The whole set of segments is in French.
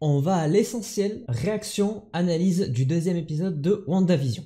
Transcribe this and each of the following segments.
on va à l'essentiel. Réaction, analyse du deuxième épisode de WandaVision.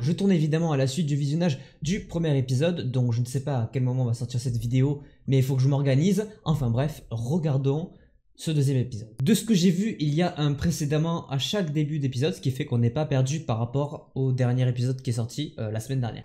Je tourne évidemment à la suite du visionnage du premier épisode, donc je ne sais pas à quel moment va sortir cette vidéo, mais il faut que je m'organise. Enfin bref, regardons ce deuxième épisode. De ce que j'ai vu, il y a un précédemment à chaque début d'épisode, ce qui fait qu'on n'est pas perdu par rapport au dernier épisode qui est sorti euh, la semaine dernière.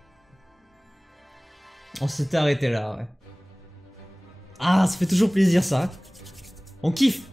On s'était arrêté là, ouais. Ah, ça fait toujours plaisir ça. On kiffe.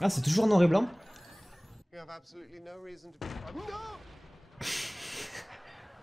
Ah, c'est toujours noir et blanc. No!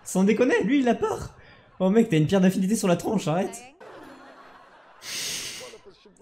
Sans déconner, lui il a peur. Oh mec, t'as une pierre d'infinité sur la tronche, arrête.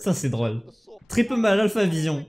Ça c'est drôle. Très mal, Alpha Vision.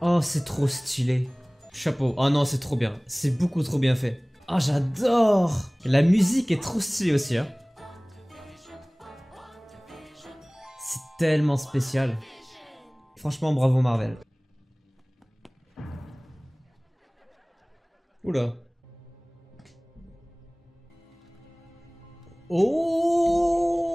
Oh, c'est trop stylé. Chapeau. Oh non, c'est trop bien. C'est beaucoup trop bien fait. Oh, j'adore. La musique est trop stylée aussi. Hein. C'est tellement spécial. Franchement, bravo Marvel. Oula. Oh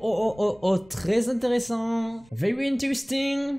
Oh oh oh oh oh, très intéressant. Very interesting.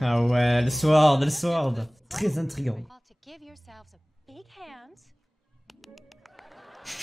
Ah ouais, le sword, le sword. Très intriguant. To give yourselves a big hand.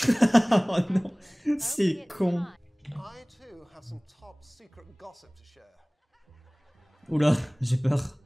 oh non, c'est con. I too have some top secret gossip to share. Oula, j'ai peur.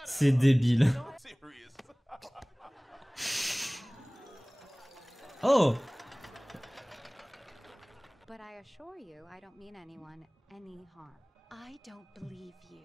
C'est débile. Oh But I assure you, I don't mean anyone any harm. I don't believe you.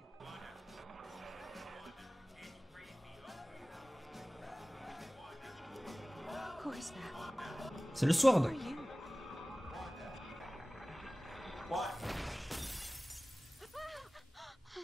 Who is that? C'est le sword.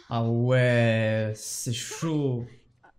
Ah ouais, c'est chaud.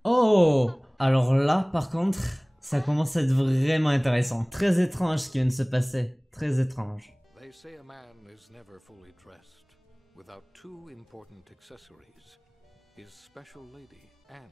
Oh Alors là, par contre, ça commence à être vraiment intéressant. Très étrange ce qui vient de se passer. Très étrange. They say a man is never fully dressed without two important accessories his special lady and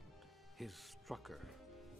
his strucker.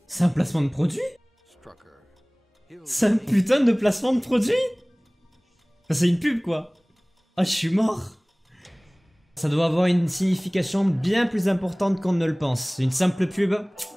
C'est un placement de produit? C'est un putain de placement de produit? C'est une pub quoi Ah, je suis mort Ça doit avoir une signification bien plus importante qu'on ne le pense. Une simple pub?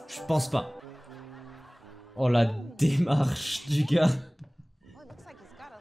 Je pense pas. Oh la démarche du gars.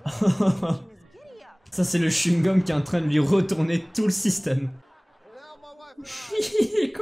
Ça c'est le chewing-gum qui est en train de lui retourner tout le système. Il est con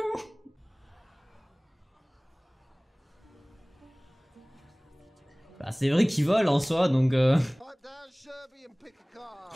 Bah c'est vrai qu'il vole en soi donc... euh,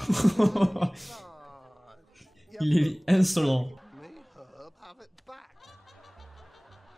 il est insolent.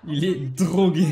Il est drogué.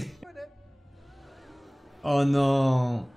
Oh non.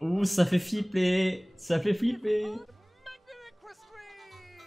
Ouh ça fait flipper Ça fait flipper!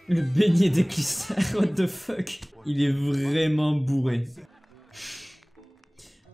Le beignet d'éclusaire, what the fuck Il est vraiment bourré.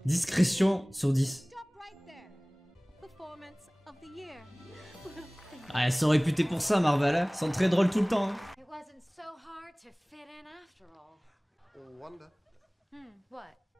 Discrétion sur 10. Ah, elles sont réputées pour ça, Marvel. hein. Elles sont très drôles tout le temps.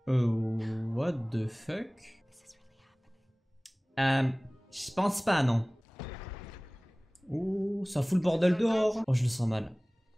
Euh, what? The fuck? Euh, je pense pas, non. Ouh, ça fout le bordel dehors. Oh, je le sens mal.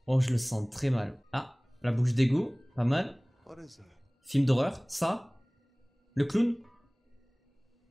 Oh, je le sens très mal. Ah, la bouche d'égout, pas mal. What is that? Film d'horreur, ça. Le clown.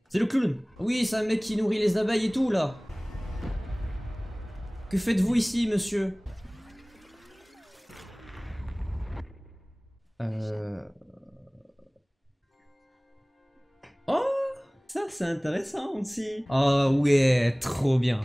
C'est le clown. Oui, c'est un mec qui nourrit les abeilles et tout, là. Que faites-vous ici, monsieur? Euh... Oh Ça, c'est intéressant aussi. Oh ouais, trop bien.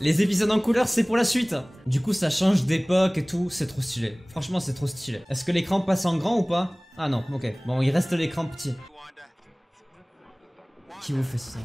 Les épisodes en couleur, c'est pour la suite. Du coup, ça change d'époque et tout. C'est trop stylé. Franchement, c'est trop stylé. Est-ce que l'écran passe en grand ou pas? Ah non, ok. Bon, il reste l'écran petit. Qui vous fait ça?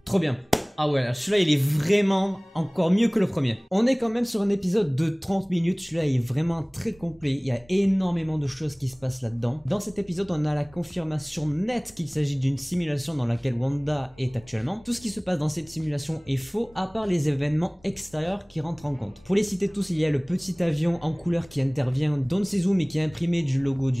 Trop bien. Ah ouais, celui-là il est vraiment encore mieux que le premier. On est quand même sur un épisode de 30 minutes, celui-là est vraiment très complet, il y a énormément de choses qui se passent là-dedans. Dans cet épisode, on a la confirmation nette qu'il s'agit d'une simulation dans laquelle Wanda est actuellement. Tout ce qui se passe dans cette simulation est faux, à part les événements extérieurs qui rentrent en compte. Pour les citer tous, il y a le petit avion en couleur qui intervient dans ses zooms et qui est imprimé du logo du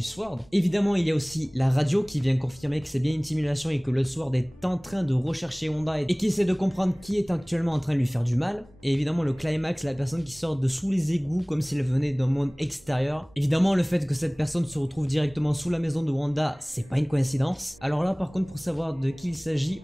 Sword. Évidemment, il y a aussi la radio qui vient confirmer que c'est bien une simulation et que le Sword est en train de rechercher Wanda et qui essaie de comprendre qui est actuellement en train de lui faire du mal. Et évidemment, le climax, la personne qui sort de sous les égouts comme s'il venait d'un monde extérieur. Évidemment, le fait que cette personne se retrouve directement sous la maison de Wanda, c'est pas une coïncidence. Alors là, par contre, pour savoir de qui il s'agit,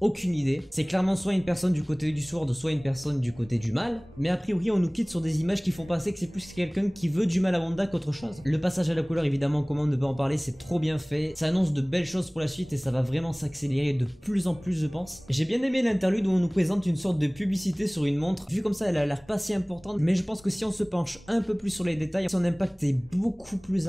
aucune idée. C'est clairement soit une personne du côté du sword, soit une personne du côté du mal. Mais a priori, on nous quitte sur des images qui font passer que c'est plus quelqu'un qui veut du mal à Wanda qu'autre chose. Le passage à la couleur, évidemment, comment ne pas en parler, c'est trop bien fait. Ça annonce de belles choses pour la suite et ça va vraiment s'accélérer de plus en plus, je pense. J'ai bien aimé l'interlude où on nous présente une sorte de publicité sur une montre. Vu comme ça, elle a l'air pas si importante, mais je pense que si on se penche un peu plus sur les détails, son impact est beaucoup plus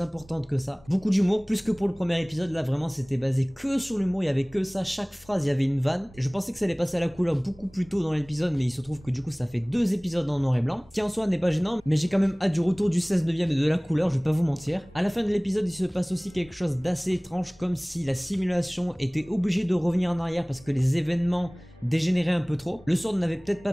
important que ça. Beaucoup d'humour, plus que pour le premier épisode. Là, vraiment, c'était basé que sur l'humour. Il y avait que ça. Chaque phrase, il y avait une vanne. Je pensais que ça allait passer à la couleur beaucoup plus tôt dans l'épisode, mais il se trouve que du coup, ça fait deux épisodes en noir et blanc, qui en soi n'est pas gênant, mais j'ai quand même hâte du retour du 16 neuvième et de la couleur, je vais pas vous mentir. À la fin de l'épisode, il se passe aussi quelque chose d'assez étrange, comme si la simulation était obligée de revenir en arrière parce que les événements dégénérer un peu trop. Le Sword n'avait peut-être pas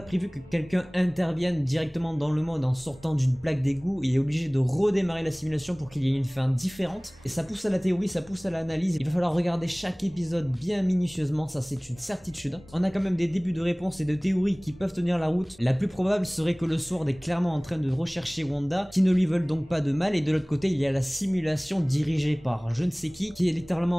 prévu que quelqu'un intervienne directement dans le monde en sortant d'une plaque d'égout et est obligé de redémarrer la simulation pour qu'il y ait une fin différente. Et ça pousse à la théorie, ça pousse à l'analyse. Il va falloir regarder chaque épisode bien minutieusement, ça c'est une certitude. On a quand même des débuts de réponses et de théories qui peuvent tenir la route. La plus probable serait que le Sword est clairement en train de rechercher Wanda, qui ne lui veulent donc pas de mal. Et de l'autre côté, il y a la simulation dirigée par je ne sais qui, qui est littéralement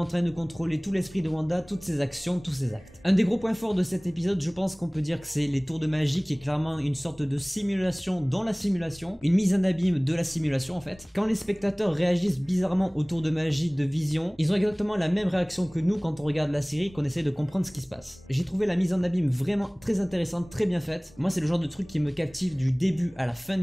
en train de contrôler tout l'esprit de Wanda, toutes ses actions, tous ses actes. Un des gros points forts de cette épisode, je pense qu'on peut dire que c'est les tours de magie qui est clairement une sorte de simulation dans la simulation, une mise en abîme de la simulation en fait. Quand les spectateurs réagissent bizarrement aux tours de magie de vision, ils ont exactement la même réaction que nous quand on regarde la série, qu'on essaie de comprendre ce qui se passe. J'ai trouvé la mise en abîme vraiment très intéressante, très bien faite. Moi c'est le genre de truc qui me captive du début à la fin de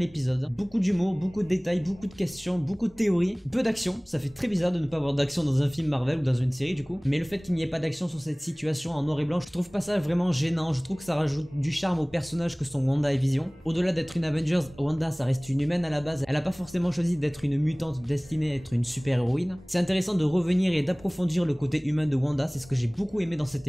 l'épisode. Beaucoup d'humour, beaucoup de détails, beaucoup de questions, beaucoup de théories, peu d'action. Ça fait très bizarre de ne pas avoir d'action dans un film Marvel ou dans une série du coup. Mais le fait qu'il n'y ait pas d'action sur cette situation en noir et blanc, je trouve pas ça vraiment gênant je trouve que ça rajoute du charme aux personnages que sont Wanda et Vision. Au-delà d'être une Avengers, Wanda ça reste une humaine à la base. Elle a pas forcément choisi d'être une mutante destinée à être une super héroïne. C'est intéressant de revenir et d'approfondir le côté humain de Wanda, c'est ce que j'ai beaucoup aimé dans cet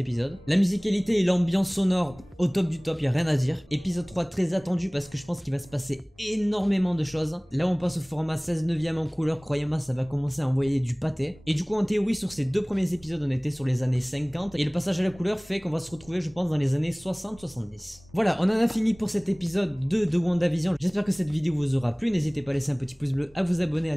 épisode. La musicalité et l'ambiance sonore au top du top, y a rien à dire. Épisode 3 très attendu parce que je pense qu'il va se passer énormément de choses. Là on passe au format 16 neuvième en couleur, croyez-moi ça va commencer à envoyer du pâté. Et du coup en théorie sur ces deux premiers épisodes on était sur les années 50 et le passage à la couleur fait qu'on va se retrouver je dans les années 60-70. Voilà, on en a fini pour cet épisode 2 de WandaVision. J'espère que cette vidéo vous aura plu. N'hésitez pas à laisser un petit pouce bleu, à vous abonner, à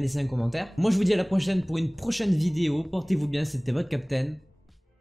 laisser un commentaire. Moi, je vous dis à la prochaine pour une prochaine vidéo. Portez-vous bien, c'était votre Captain.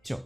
Ciao